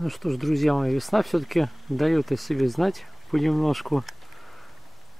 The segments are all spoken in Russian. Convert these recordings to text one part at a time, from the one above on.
Ну что ж, друзья мои, весна все-таки дает о себе знать понемножку.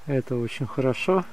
Это очень хорошо.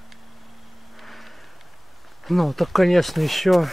Ну, так, конечно, еще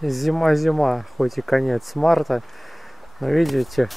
зима-зима, хоть и конец марта. Но видите,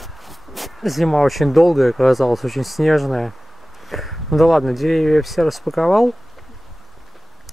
зима очень долгая оказалась, очень снежная. Ну да ладно, деревья я все распаковал.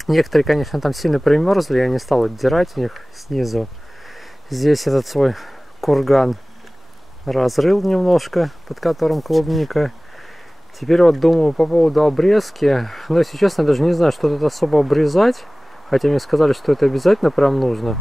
Некоторые, конечно, там сильно примерзли, я не стал отдирать у них снизу. Здесь этот свой курган разрыл немножко, под которым клубника. Теперь вот думаю по поводу обрезки. Но, если честно, я даже не знаю, что тут особо обрезать. Хотя мне сказали, что это обязательно прям нужно.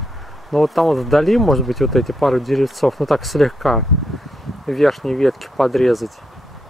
Но вот там вот вдали, может быть, вот эти пару деревцов, ну так слегка, верхние ветки подрезать.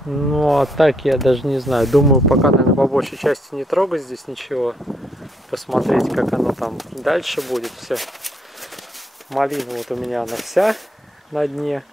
Ну, а так я даже не знаю. Думаю, пока, наверное, по большей части не трогать здесь ничего. Посмотреть, как оно там дальше будет все. Малина вот у меня она вся на дне.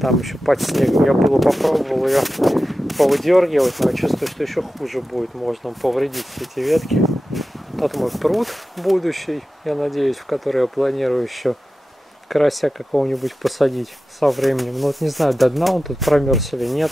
Там еще под снегом. Я было попробовал ее повыдергивать, но чувствую, что еще хуже будет. Можно повредить эти ветки. Вот мой пруд будущий, я надеюсь, в который я планирую еще карася какого-нибудь посадить со временем. Ну вот не знаю, до дна он тут промерз или нет.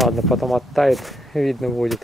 Ладно, потом оттает, видно будет.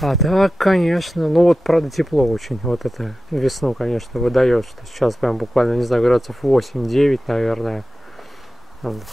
А так, конечно, ну вот, правда, тепло очень. Вот это весну, конечно, выдает, что сейчас прям буквально, не знаю, градусов 8-9, наверное.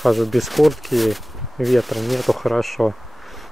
Хожу без куртки, ветра нету, хорошо.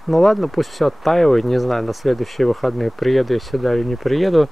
Ну ладно, пусть все оттаивает, не знаю, на следующие выходные приеду я сюда или не приеду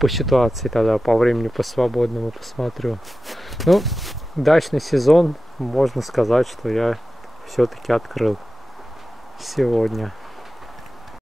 по ситуации тогда, по времени, по свободному посмотрю. Ну, дачный сезон, можно сказать, что я все-таки открыл сегодня.